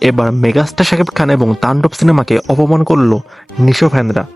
এবার মেগাস্টার শাকিব খান এবং তাণ্ডব সিনেমাকে অপমান করল নিশো ফ্যানরা।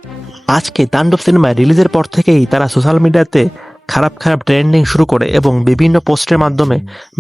আজকে তাণ্ডব সিনেমা রিলিজের পর থেকেই তারা সোশ্যাল মিডিয়াতে খারাপ খারাপ ট্রেন্ডিং শুরু করে এবং বিভিন্ন পোস্টের মাধ্যমে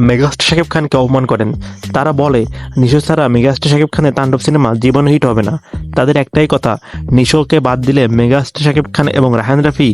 মেগাস্টার শাকিব খানকে অপমান করেন। তারা বলে নিশো ছাড়া মেগাস্টার শাকিব খানের তাণ্ডব সিনেমা জীবন হিট হবে না। তাদের একটাই কথা নিশোকে বাদ দিলে মেগাস্টার শাকিব খান এবং রাহান রাফি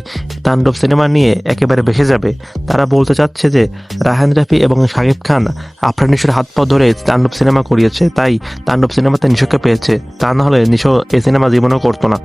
তাণ্ডব সিনেমা নিয়ে একেবারে ভেসে যাবে। তারা বলতে চাচ্ছে যে, রাহান রাফি এবং শাকিব খান আফরান নিশোর হাত পা ধরে তাণ্ডব সিনেমা করিয়েছে, তাই তাণ্ডব সিনেমাতে নিশোকে পেয়েছে। তা না হলে নিশো এই সিনেমা জীবনও করতো না।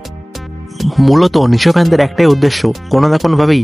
মূলত নিশো ফ্যানদের একটাই উদ্দেশ্য কোনো না কোনোভাবেই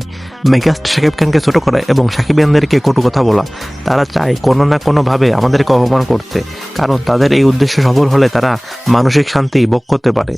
মেগাস্টার শাকিব খানকে ছোট করা এবং সাকিবিয়ানদেরকে কটু কথা বলা। তারা চায় কোনো না কোনোভাবে আমাদেরকে অপমান করতে, কারণ তাদের এই উদ্দেশ্য সফল হলে তারা মানসিক শান্তি ভোগ করতে পারে।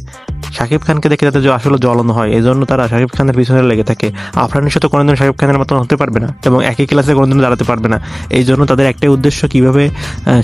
শাকিব খানকে দেখে তাদের যে আসলে জ্বলন হয় এই জন্য তারা শাকিব খানের পিছনে লেগে থাকে। আফরানের সাথে কোনোদিন শাকিব খানের মতন হতে পারবে না এবং একই ক্লাসে কোনোদিন দাঁড়াতে পারবে না। এই জন্য তাদের একটাই উদ্দেশ্য কীভাবে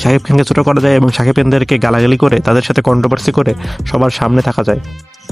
শাকিব খানকে ছোটো করা যায় এবং শাকিব খানদেরকে গালাগালি করে, তাদের সাথে কন্ট্রোভার্সি করে সবার সামনে থাকা যায়।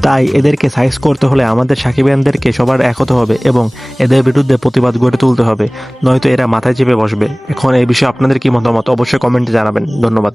তাই এদেরকে সাইজ করতে হলে আমাদের সাকিবিয়ানদেরকে সবার এক হতে হবে এবং এদের বিরুদ্ধে প্রতিবাদ গড়ে তুলতে হবে। নয়তো এরা মাথায় চেপে বসবে। এখন এই বিষয়ে আপনাদের কি মতামত? অবশ্যই কমেন্টে জানাবেন। ধন্যবাদ।